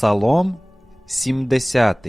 Псалом 70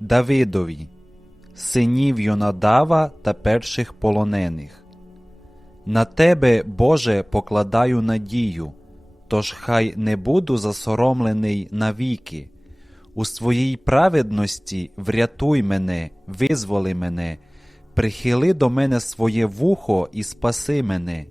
Давидові, синів Йонадава та перших полонених. На тебе, Боже, покладаю надію, тож хай не буду засоромлений навіки. У своїй праведності врятуй мене, визволи мене, прихили до мене своє вухо і спаси мене.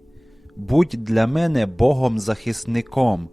Будь для мене Богом захисником,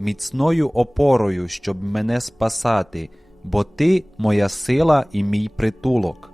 міцною опорою, щоб мене спасати, бо Ти моя сила і мій притулок.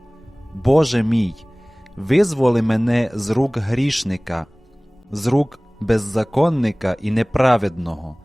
Боже мій, визволи мене з рук грішника, з рук беззаконника і неправедного.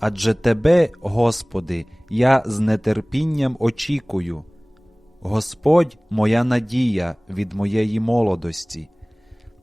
Адже Тебе, Господи, я з нетерпінням очікую. Господь моя надія від моєї молодості.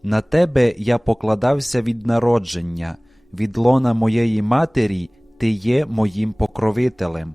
На Тебе я покладався від народження, від лона моєї матері Ти є моїм покровителем.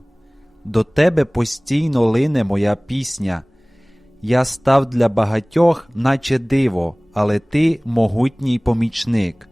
До Тебе постійно лине моя пісня. Я став для багатьох, наче диво, але Ти могутній помічник.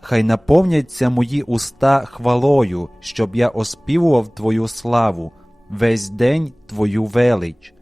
Хай наповняться мої уста хвалою, щоб я оспівував Твою славу, весь день Твою велич.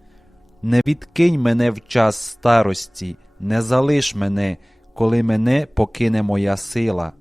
Не відкинь мене в час старості, не залиш мене, коли мене покине моя сила,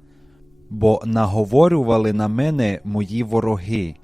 бо наговорювали на мене мої вороги,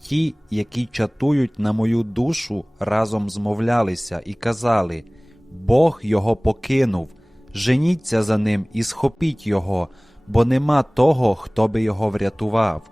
ті, які чатують на мою душу, разом змовлялися і казали Бог його покинув, женіться за ним і схопіть його, бо нема того, хто би його врятував.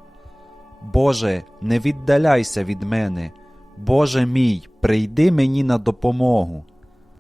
Боже, не віддаляйся від мене, Боже мій, прийди мені на допомогу.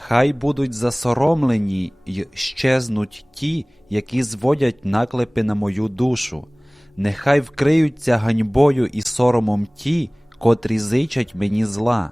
Хай будуть засоромлені й щезнуть ті, які зводять наклепи на мою душу, нехай вкриються ганьбою і соромом ті, котрі зичать мені зла.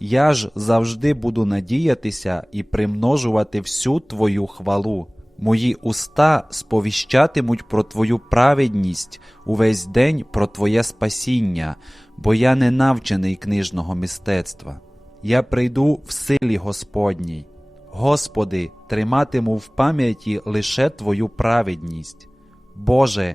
Я ж завжди буду надіятися і примножувати всю Твою хвалу. Мої уста сповіщатимуть про Твою праведність увесь день про Твоє спасіння, бо я не навчений книжного мистецтва. Я прийду в силі Господній. Господи, триматиму в пам'яті лише Твою праведність. Боже,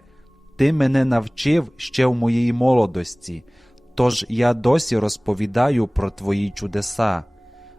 Ти мене навчив ще в моїй молодості, тож я досі розповідаю про Твої чудеса.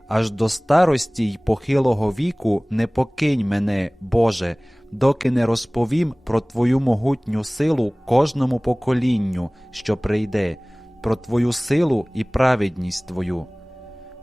Аж до старості й похилого віку не покинь мене, Боже, доки не розповім про Твою могутню силу кожному поколінню, що прийде, про Твою силу і праведність Твою.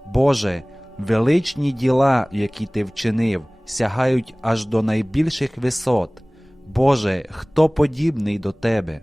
Боже, величні діла, які Ти вчинив, сягають аж до найбільших висот. Боже, хто подібний до Тебе?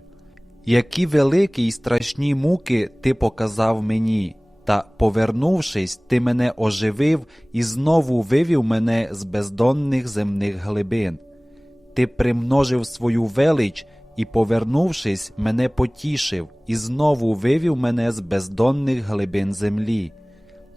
Які великі й страшні муки Ти показав мені, та, повернувшись, Ти мене оживив і знову вивів мене з бездонних земних глибин. Ти примножив свою велич і, повернувшись, мене потішив і знову вивів мене з бездонних глибин землі.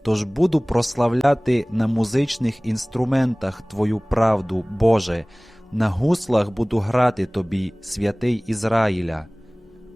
Тож буду прославляти на музичних інструментах Твою правду, Боже, на гуслах буду грати Тобі, святий Ізраїля.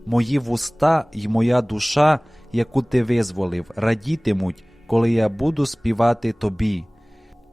Мої вуста й моя душа, яку ти визволив, радітимуть, коли я буду співати Тобі.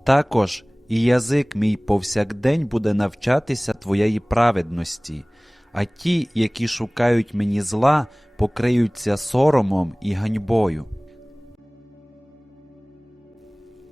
Також і язик мій повсякдень буде навчатися Твоєї праведності, а ті, які шукають мені зла, покриються соромом і ганьбою.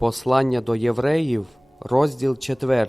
Послання до євреїв, розділ 4.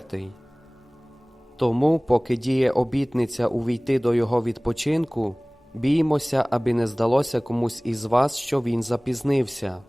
Тому, поки діє обітниця увійти до його відпочинку, біймося, аби не здалося комусь із вас, що він запізнився.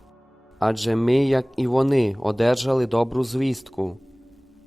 Адже ми, як і вони, одержали добру звістку.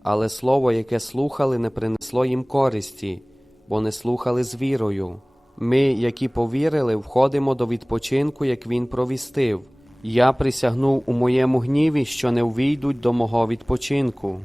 Але слово, яке слухали, не принесло їм користі, бо не слухали з вірою. Ми, які повірили, входимо до відпочинку, як він провістив. Я присягнув у моєму гніві, що не увійдуть до мого відпочинку.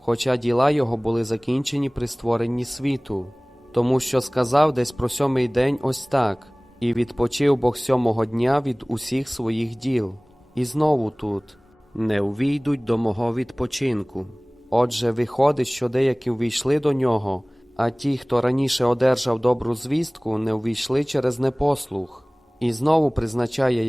Хоча діла його були закінчені при створенні світу, тому що сказав десь про сьомий день ось так, і відпочив Бог сьомого дня від усіх своїх діл. І знову тут не увійдуть до мого відпочинку. Отже, виходить, що деякі увійшли до нього, а ті, хто раніше одержав добру звістку, не увійшли через непослух. І знову призначає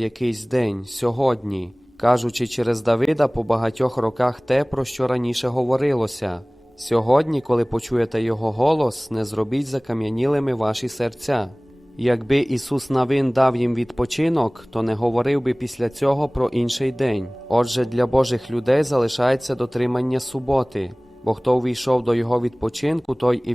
якийсь день сьогодні, кажучи через Давида по багатьох роках те, про що раніше говорилося. Сьогодні, коли почуєте його голос, не зробіть закам'янілими ваші серця. Якби Ісус Навин дав їм відпочинок, то не говорив би після цього про інший день. Отже, для Божих людей залишається дотримання суботи, бо хто увійшов до його відпочинку, той і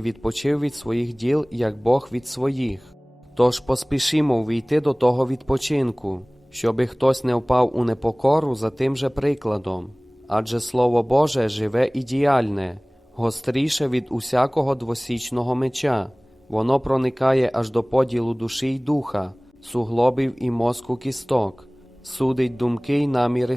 відпочив від своїх діл, як Бог від своїх. Тож поспішімо війти до того відпочинку, щоби хтось не впав у непокору за тим же прикладом. Адже Слово Боже живе і діяльне, гостріше від усякого двосічного меча. Воно проникає аж до поділу душі й духа, суглобів і мозку кісток, судить думки й наміри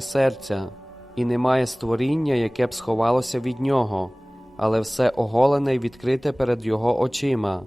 серця, і немає створіння, яке б сховалося від нього, але все оголене й відкрите перед його очима,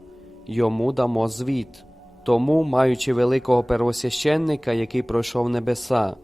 йому дамо звіт. Тому, маючи великого первосвященника, який пройшов небеса,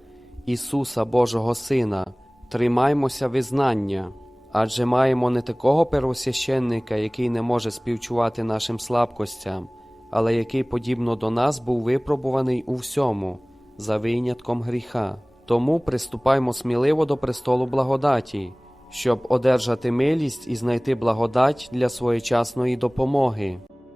Ісуса Божого Сина, тримаймося визнання. Адже маємо не такого первосвященника, який не може співчувати нашим слабкостям, але який, подібно до нас, був випробуваний у всьому, за винятком гріха. Тому приступаймо сміливо до престолу благодаті, щоб одержати милість і знайти благодать для своєчасної допомоги.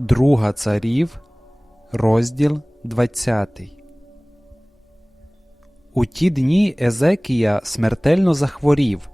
Друга царів, розділ 20. У ті дні Езекія смертельно захворів.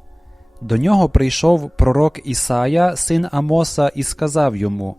До нього прийшов пророк Ісая, син Амоса, і сказав йому: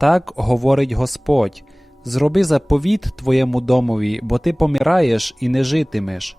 Так говорить Господь: зроби заповіт твоєму домові, бо ти помираєш і не житимеш.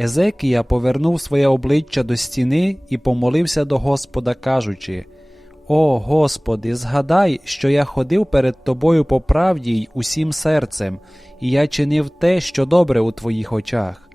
Езекія повернув своє обличчя до стіни і помолився до Господа, кажучи: О Господи, згадай, що я ходив перед тобою по правді й усім серцем, і я чинив те, що добре у твоїх очах.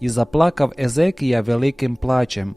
І заплакав Езекія великим плачем.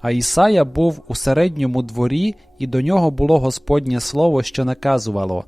А Ісая був у середньому дворі, і до нього було Господнє слово, що наказувало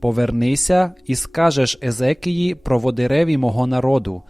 Повернися і скажеш Езекії про водереві мого народу.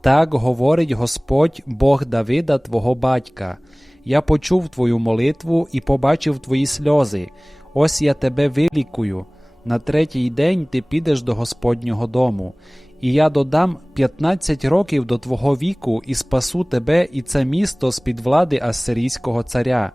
Так говорить Господь, Бог Давида, твого батька. Я почув твою молитву і побачив твої сльози. Ось я тебе вилікую. На третій день ти підеш до Господнього дому, і я додам 15 років до твого віку і спасу тебе і це місто з під влади Ассирійського царя.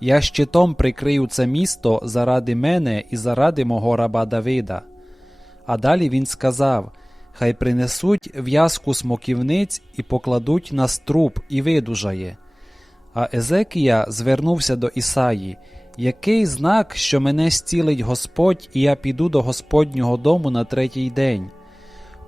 Я щитом прикрию це місто заради мене і заради мого раба Давида. А далі він сказав: Хай принесуть в'язку смоківниць і покладуть на струп, і видужає. А Езекія звернувся до Ісаї. Який знак, що мене зцілить Господь, і я піду до Господнього дому на третій день?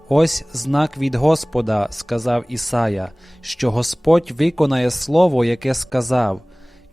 Ось знак від Господа, сказав Ісая, що Господь виконає слово, яке сказав.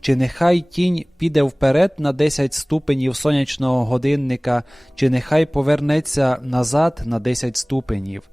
Чи нехай тінь піде вперед на 10 ступенів сонячного годинника, чи нехай повернеться назад на 10 ступенів.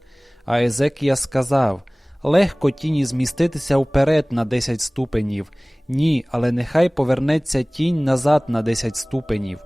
А Езекія сказав Легко тіні зміститися вперед на 10 ступенів. Ні, але нехай повернеться тінь назад на 10 ступенів.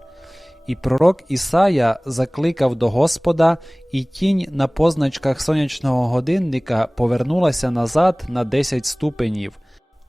І пророк Ісая закликав до Господа, і тінь на позначках сонячного годинника повернулася назад на 10 ступенів.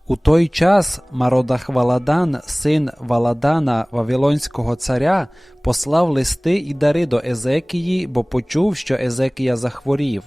У той час Мародахваладан, син Валадана Вавилонського царя, послав листи і дари до Езекії, бо почув, що Езекія захворів.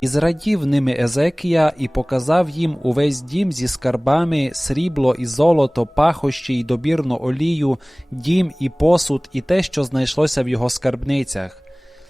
І зрадів ними Езекія і показав їм увесь дім зі скарбами, срібло і золото, пахощі й добірну олію, дім і посуд, і те, що знайшлося в його скарбницях.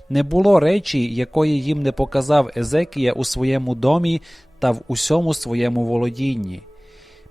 Не було речі, якої їм не показав Езекія у своєму домі та в усьому своєму володінні.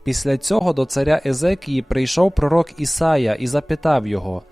Після цього до царя Езекії прийшов пророк Ісая і запитав його,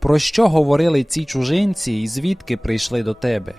про що говорили ці чужинці і звідки прийшли до тебе?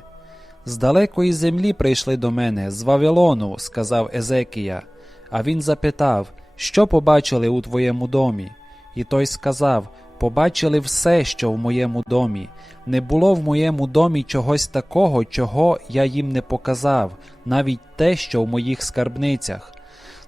З далекої землі прийшли до мене, з Вавилону, сказав Езекія. А він запитав, що побачили у твоєму домі? І той сказав: Побачили все, що в моєму домі. Не було в моєму домі чогось такого, чого я їм не показав, навіть те, що в моїх скарбницях.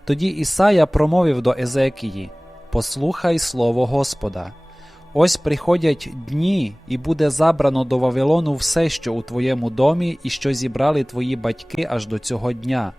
Тоді Ісая промовив до Езекії: Послухай слово Господа. Ось приходять дні, і буде забрано до Вавилону все, що у твоєму домі, і що зібрали твої батьки аж до цього дня.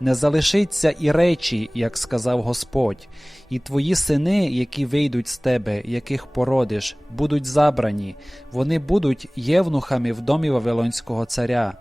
Не залишиться і речі, як сказав Господь, і твої сини, які вийдуть з тебе, яких породиш, будуть забрані, вони будуть євнухами в домі Вавилонського царя.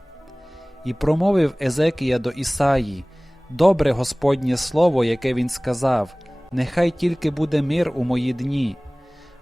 І промовив Езекія до Ісаї Добре Господнє слово, яке він сказав, нехай тільки буде мир у мої дні.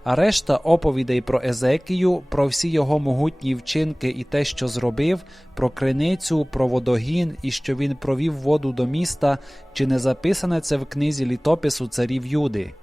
А решта оповідей про Езекію, про всі його могутні вчинки і те, що зробив, про криницю, про водогін і що він провів воду до міста, чи не записане це в книзі літопису царів Юди.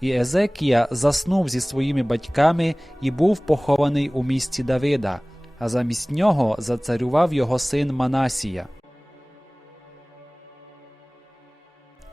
І Езекія заснув зі своїми батьками і був похований у місті Давида, а замість нього зацарював його син Манасія.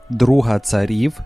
Друга царів,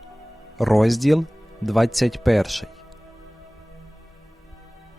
розділ 21.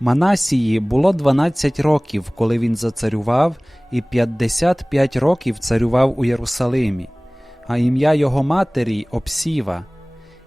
Манасії було 12 років, коли він зацарював, і 55 років царював у Єрусалимі, а ім'я його матері Обсіва.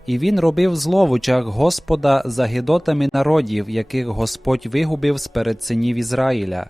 І він робив зло в очах Господа за гидотами народів, яких Господь вигубив з перед синів Ізраїля.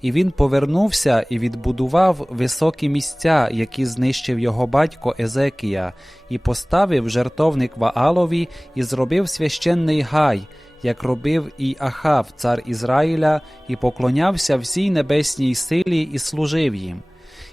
І він повернувся і відбудував високі місця, які знищив його батько Езекія, і поставив жертовник Ваалові, і зробив священний гай, як робив і Ахав, цар Ізраїля, і поклонявся всій небесній силі і служив їм.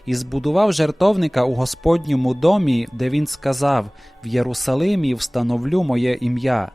І збудував жертовника у Господньому домі, де він сказав: В Єрусалимі встановлю моє ім'я.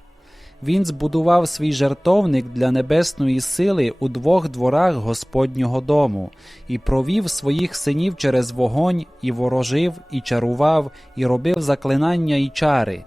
Він збудував свій жертовник для небесної сили у двох дворах Господнього дому, і провів своїх синів через вогонь, і ворожив, і чарував, і робив заклинання і чари.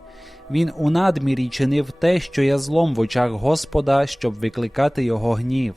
Він у надмірі чинив те, що є злом в очах Господа, щоб викликати його гнів,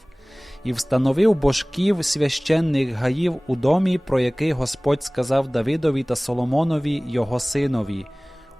і встановив божків священних гаїв у домі, про який Господь сказав Давидові та Соломонові, його синові.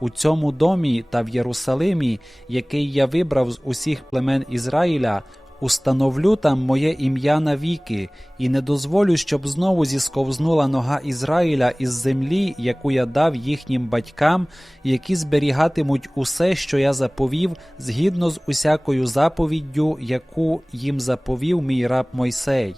У цьому домі та в Єрусалимі, який я вибрав з усіх племен Ізраїля, установлю там моє ім'я навіки, і не дозволю, щоб знову зісковзнула нога Ізраїля із землі, яку я дав їхнім батькам, які зберігатимуть усе, що я заповів, згідно з усякою заповіддю, яку їм заповів мій раб Мойсей.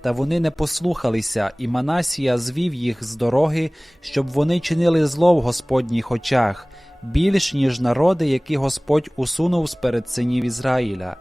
Та вони не послухалися, і Манасія звів їх з дороги, щоб вони чинили зло в Господніх очах, більш ніж народи, які Господь усунув з перед синів Ізраїля.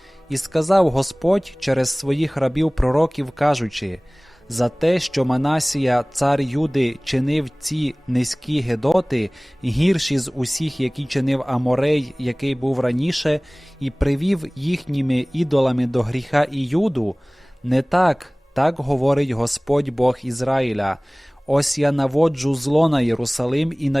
І сказав Господь через своїх рабів пророків, кажучи за те, що Манасія, цар Юди, чинив ці низькі гедоти, гірші з усіх, які чинив Аморей, який був раніше, і привів їхніми ідолами до гріха і Юду. Не так, так говорить Господь Бог Ізраїля. Ось я наводжу зло на Єрусалим і на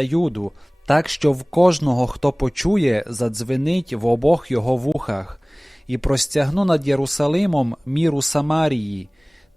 Юду, так що в кожного, хто почує, задзвенить в обох його вухах, і простягну над Єрусалимом міру Самарії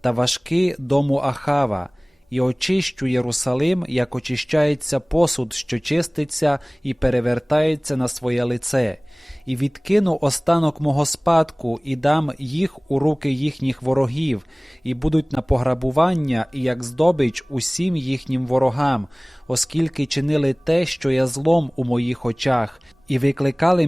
та важки дому Ахава, і очищу Єрусалим, як очищається посуд, що чиститься і перевертається на своє лице, і відкину останок мого спадку, і дам їх у руки їхніх ворогів, і будуть на пограбування, і як здобич усім їхнім ворогам, оскільки чинили те, що я злом у моїх очах, і викликали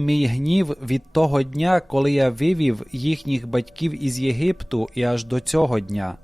мій гнів від того дня, коли я вивів їхніх батьків із Єгипту, і аж до цього дня.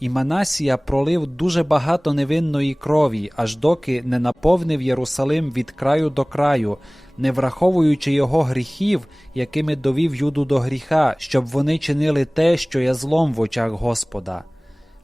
І Манасія пролив дуже багато невинної крові, аж доки не наповнив Єрусалим від краю до краю, не враховуючи його гріхів, якими довів Юду до гріха, щоб вони чинили те, що є злом в очах Господа.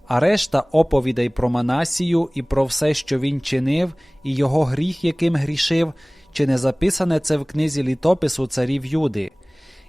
А решта оповідей про Манасію і про все, що він чинив, і його гріх, яким грішив, чи не записане це в книзі літопису царів Юди.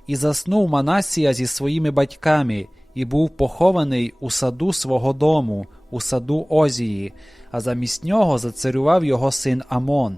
І заснув Манасія зі своїми батьками, і був похований у саду свого дому, у саду Озії, а замість нього зацарював його син Амон.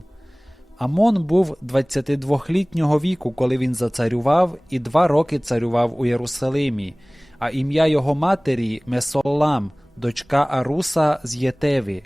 Амон був 22-літнього віку, коли він зацарював, і два роки царював у Єрусалимі, а ім'я його матері Месоллам, дочка Аруса з Єтеви.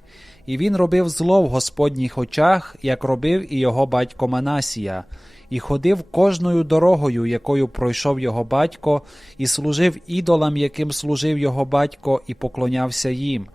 І він робив зло в Господніх очах, як робив і його батько Манасія, і ходив кожною дорогою, якою пройшов його батько, і служив ідолам, яким служив його батько, і поклонявся їм.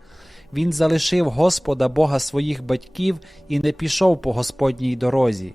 Він залишив Господа Бога своїх батьків і не пішов по Господній дорозі.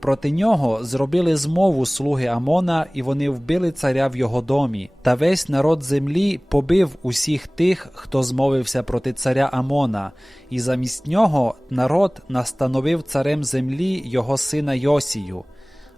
Проти нього зробили змову слуги Амона, і вони вбили царя в його домі. Та весь народ землі побив усіх тих, хто змовився проти царя Амона, і замість нього народ настановив царем землі його сина Йосію.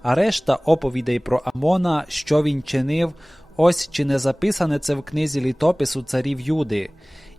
А решта оповідей про Амона, що він чинив, ось чи не записане це в книзі літопису царів Юди,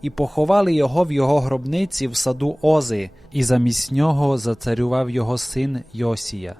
і поховали його в його гробниці в саду Ози, і замість нього зацарював його син Йосія.